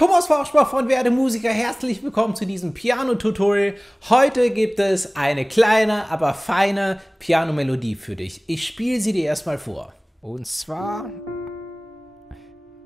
Thomas Forschbach von Werde Musiker, herzlich willkommen zu diesem Piano-Tutorial. Heute gibt es eine kleine, aber feine Piano-Melodie für dich. Ich spiele sie dir erstmal vor. Und zwar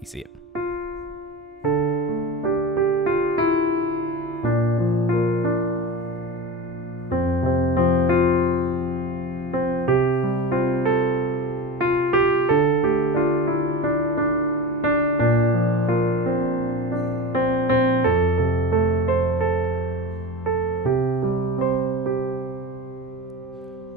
diese hier.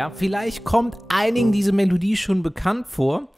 Ja, vielleicht kommt einigen diese Melodie schon bekannt vor.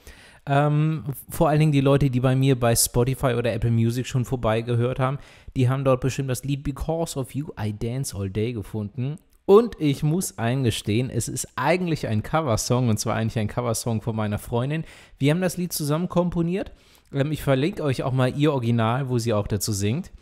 Ähm, vor allen Dingen die Leute, die bei mir bei Spotify oder Apple Music schon vorbeigehört haben, die haben dort bestimmt das Lied Because of You I Dance All Day gefunden. Und ich muss eingestehen, es ist eigentlich ein Coversong und zwar eigentlich ein Coversong von meiner Freundin. Wir haben das Lied zusammen komponiert. Ähm, ich verlinke euch auch mal ihr Original, wo sie auch dazu singt.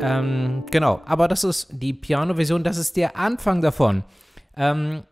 Ähm, genau, aber das ist die Piano-Version, das ist der Anfang davon. Ähm,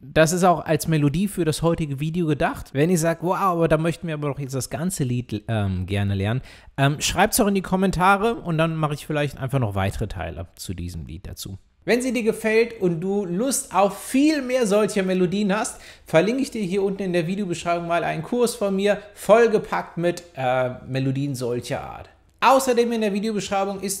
das ist auch als Melodie für das heutige Video gedacht. Wenn ihr sagt, wow, aber da möchten wir aber doch jetzt das ganze Lied ähm, gerne lernen, ähm, schreibt es auch in die Kommentare und dann mache ich vielleicht einfach noch weitere Teile zu diesem Lied dazu. Wenn sie dir gefällt und du Lust auf viel mehr solcher Melodien hast, verlinke ich dir hier unten in der Videobeschreibung mal einen Kurs von mir, vollgepackt mit äh, Melodien solcher Art. Außerdem in der Videobeschreibung ist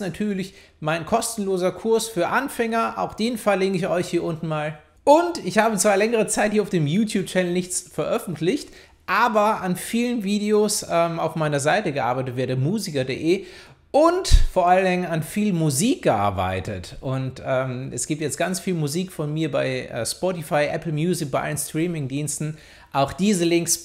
natürlich mein kostenloser Kurs für Anfänger, auch den verlinke ich euch hier unten mal. Und ich habe zwar längere Zeit hier auf dem YouTube-Channel nichts veröffentlicht, aber an vielen Videos ähm, auf meiner Seite gearbeitet werde, musiker.de und vor allen Dingen an viel Musik gearbeitet. Und ähm, es gibt jetzt ganz viel Musik von mir bei äh, Spotify, Apple Music, bei allen Streaming-Diensten. Auch diese Links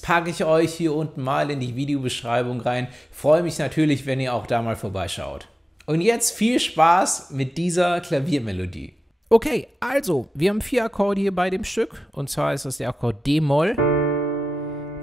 packe ich euch hier unten mal in die Videobeschreibung rein. Freue mich natürlich, wenn ihr auch da mal vorbeischaut. Und jetzt viel Spaß mit dieser Klaviermelodie. Okay, also, wir haben vier Akkorde hier bei dem Stück. Und zwar ist das der Akkord D-Moll,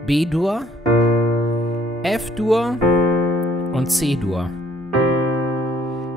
B-Dur, F-Dur und C-Dur.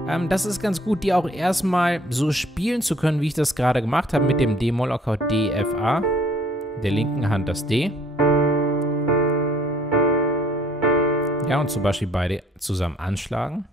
Ähm, das ist ganz gut, die auch erstmal so spielen zu können, wie ich das gerade gemacht habe, mit dem D-Moll-Akkord D-F-A. Der linken Hand das D. Ja, und zum Beispiel beide zusammen anschlagen.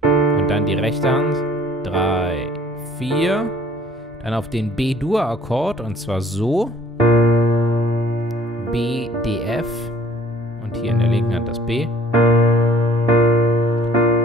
Und dann die rechte Hand. Drei, 4, dann auf den B-Dur-Akkord und zwar so. B, D, F und hier in der linken Hand das B.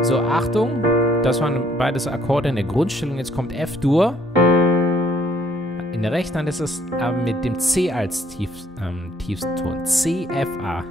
So, Achtung, das waren beides Akkorde in der Grundstellung. Jetzt kommt F-Dur. In der rechten Hand ist es äh, mit dem C als tief, ähm, Tiefston. C, F, A.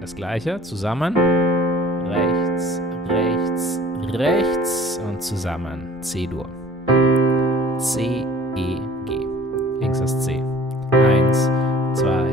Das gleiche, zusammen. Rechts, rechts, rechts und zusammen. C-Dur. C, E, G. Links das C. Eins, zwei,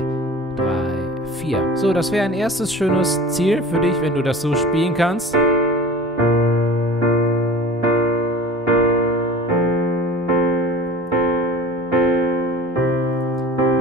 drei, vier. So, das wäre ein erstes schönes Ziel für dich, wenn du das so spielen kannst.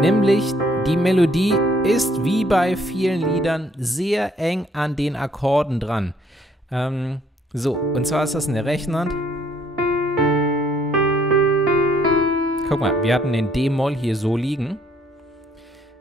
Nämlich die Melodie ist wie bei vielen Liedern sehr eng an den Akkorden dran. Ähm, so, und zwar ist das in der rechten Hand. Guck mal, wir hatten den D-Moll hier so liegen.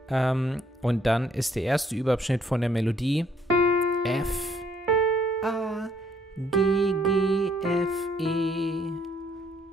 Ähm, und dann ist der erste Überabschnitt von der Melodie F, A, G, G, F, E.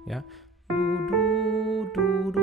Ja. Du, du, du.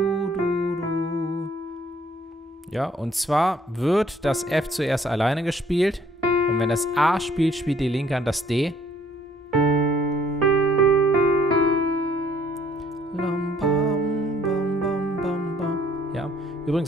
Ja, und zwar wird das F zuerst alleine gespielt. Und wenn das A spielt, spielt die linke Hand das D.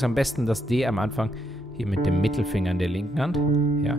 Übrigens am besten das D am Anfang hier mit dem Mittelfinger in der linken Hand. Ja,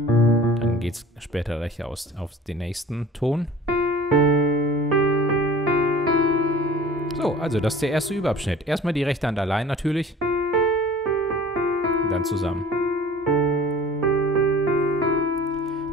dann geht es später recht aus auf den nächsten Ton. So, also das ist der erste Überabschnitt. Erstmal die rechte Hand allein natürlich. Dann zusammen.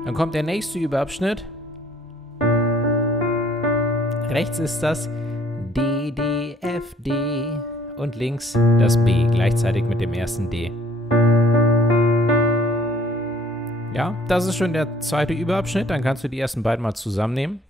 Dann kommt der nächste Überabschnitt. Rechts ist das D, D, F, D und links das B, gleichzeitig mit dem ersten D. Ja, das ist schon der zweite Überabschnitt, dann kannst du die ersten beiden mal zusammennehmen.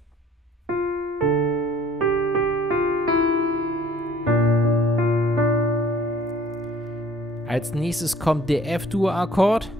Als nächstes kommt der F-Dur-Akkord.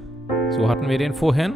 So hatten wir den vorhin.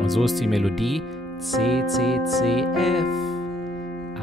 und so ist die Melodie C, C, C, F.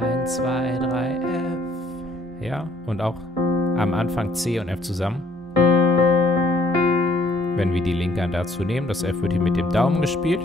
1, 2, 3, F. Ja, und auch am Anfang C und F zusammen. Wenn wir die linke Hand dazu nehmen, das F wird hier mit dem Daumen gespielt.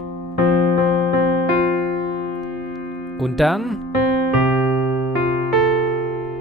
Und dann,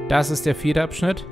das ist der vierte Abschnitt.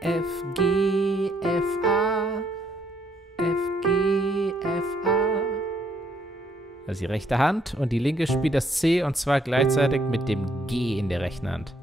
F, G, Ist die rechte Hand und die linke spielt das C und zwar gleichzeitig mit dem G in der rechten Hand.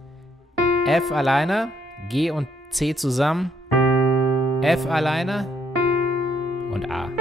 F alleine, G und C zusammen, F alleine und A.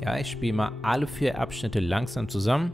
Ja, ich spiele mal alle vier Abschnitte langsam zusammen.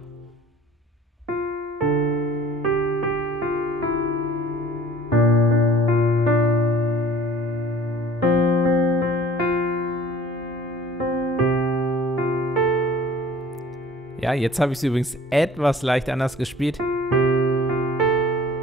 Jetzt habe ich es übrigens etwas leicht anders gespielt.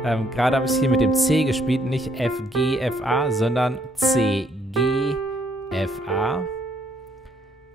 Ähm, Gerade habe ich es hier mit dem C gespielt, nicht F, G, F, A, sondern C, G, F, A.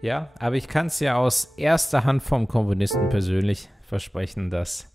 Ja, aber ich kann es ja aus erster Hand vom Komponisten persönlich versprechen, dass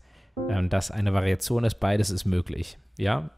ähm, das eine Variation ist. Beides ist möglich. Ja,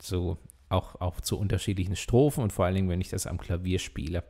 so auch, auch zu unterschiedlichen Strophen und vor allen Dingen, wenn ich das am Klavier spiele,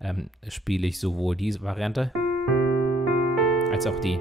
ähm, spiele ich sowohl diese Variante als auch die.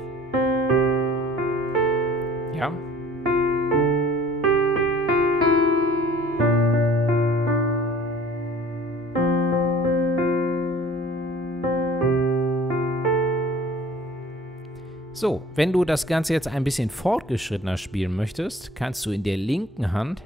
Ja. So, wenn du das Ganze jetzt ein bisschen fortgeschrittener spielen möchtest, kannst du in der linken Hand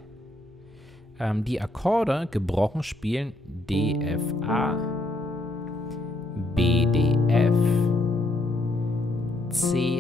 ähm, die Akkorde gebrochen spielen. D, F, A, B, D,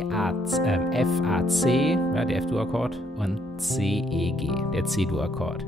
Äh, F, A, C, ja, der F-Dur-Akkord, und C, E, G, der C-Dur-Akkord.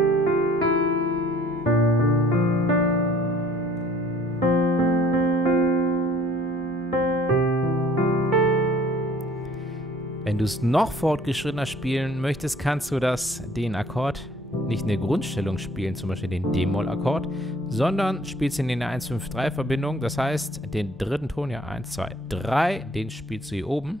Wenn du es noch fortgeschrittener spielen möchtest, kannst du das, den Akkord nicht in der Grundstellung spielen, zum Beispiel den D-Moll-Akkord, sondern spielst ihn in der 1-5-3-Verbindung. Das heißt, den dritten Ton, ja 1, 2, 3, den spielst du hier oben.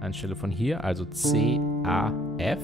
Anstelle von hier, also C, A, F.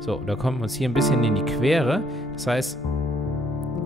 So, da kommen wir uns hier ein bisschen in die Quere. Das heißt,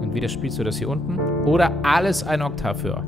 entweder spielst du das hier unten oder alles ein Oktav höher.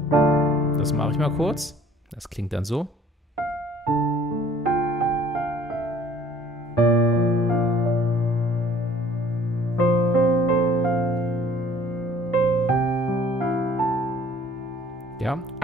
Das mache ich mal kurz. Das klingt dann so.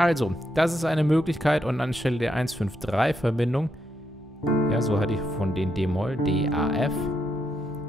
Also, das ist eine Möglichkeit und anstelle der 153-Verbindung, ja, so hatte ich von den D-Moll, D, A, F,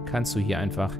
kannst du hier einfach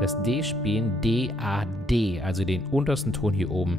das D spielen, D, A, D, also den untersten Ton hier oben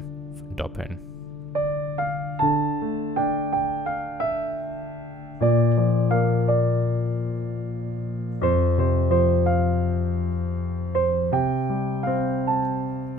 doppeln.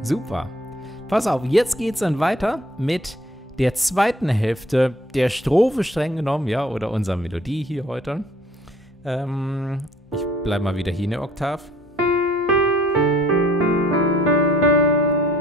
Super. Pass auf, jetzt geht's dann weiter mit der zweiten Hälfte der Strophe streng genommen, ja, oder unserer Melodie hier heute. Ähm, ich bleibe mal wieder hier in der Oktav.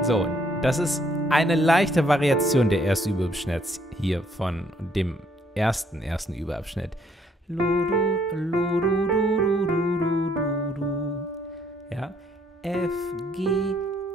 So, das ist eine leichte Variation der ersten Überabschnitts hier von dem ersten, ersten Überabschnitt. Ja, F, G,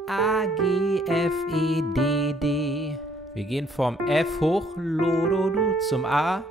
A, G, F, E, D, D. Wir gehen vom F hoch, Lododu, zum A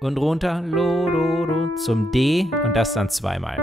und runter, Lododu, zum D und das dann zweimal.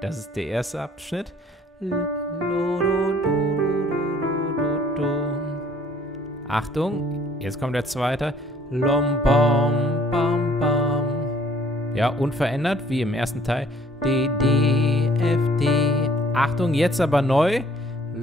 Das ist der erste Abschnitt. Achtung, jetzt kommt der zweite. Lom, bom, bam, bam. Ja, unverändert wie im ersten Teil. D, D, F, D. Achtung, jetzt aber neu.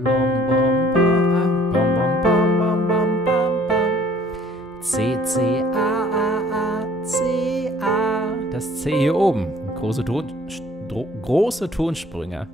Lom, bom, bam, bom, bom, bam, bam, bam, bam. C, C, A, A, A, C, A. Das C hier oben. Große, Ton, große Tonsprünge.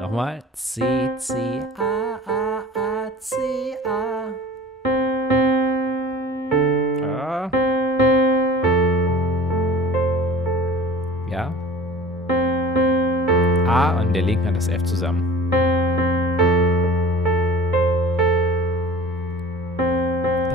Nochmal. C, C, A, A, A, C, A. Ja. Ja. A und der linken Hand das F zusammen.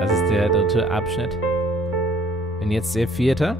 Das ist der dritte Abschnitt. Und jetzt der vierte.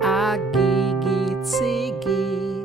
A, G, G, C, G.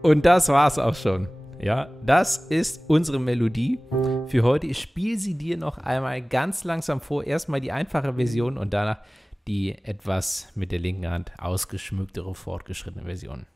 Und das war's auch schon. Ja, das ist unsere Melodie für heute. Ich spiele sie dir noch einmal ganz langsam vor. Erstmal die einfache Version und danach die etwas mit der linken Hand ausgeschmücktere, fortgeschrittene Version.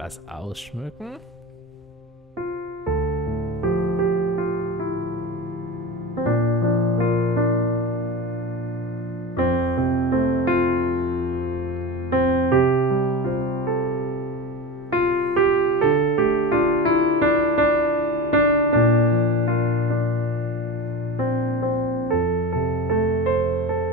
Etwas ausschmücken.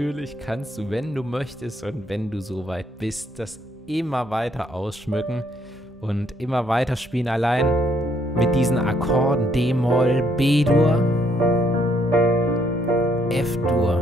Natürlich kannst du, wenn du möchtest und wenn du soweit bist, das immer weiter ausschmücken und immer weiter spielen. Allein mit diesen Akkorden D-Moll, B-Dur, F-Dur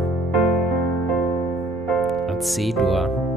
und C-Dur.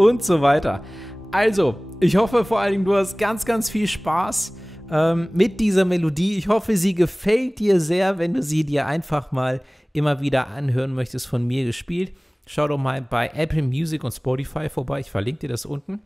Und so weiter. Also, ich hoffe vor allen Dingen, du hast ganz, ganz viel Spaß ähm, mit dieser Melodie. Ich hoffe, sie gefällt dir sehr, wenn du sie dir einfach mal immer wieder anhören möchtest, von mir gespielt. Schau doch mal bei Apple Music und Spotify vorbei. Ich verlinke dir das unten.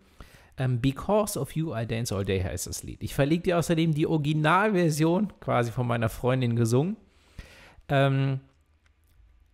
Ähm, Because of You, I Dance All Day heißt das Lied. Ich verlinke dir außerdem die Originalversion, quasi von meiner Freundin gesungen. Ähm,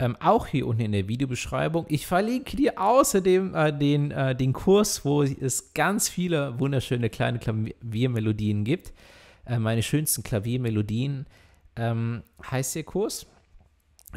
ähm, auch hier unten in der Videobeschreibung. Ich verlinke dir außerdem äh, den, äh, den Kurs, wo es ganz viele wunderschöne kleine Klaviermelodien gibt. Äh, meine schönsten Klaviermelodien ähm, heißt der Kurs.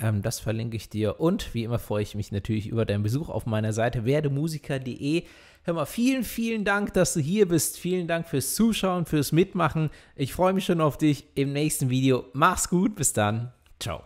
Ähm, das verlinke ich dir. Und wie immer freue ich mich natürlich über deinen Besuch auf meiner Seite werdemusiker.de. Hör mal, vielen, vielen Dank, dass du hier bist. Vielen Dank fürs Zuschauen, fürs Mitmachen. Ich freue mich schon auf dich im nächsten Video. Mach's gut, bis dann. Ciao.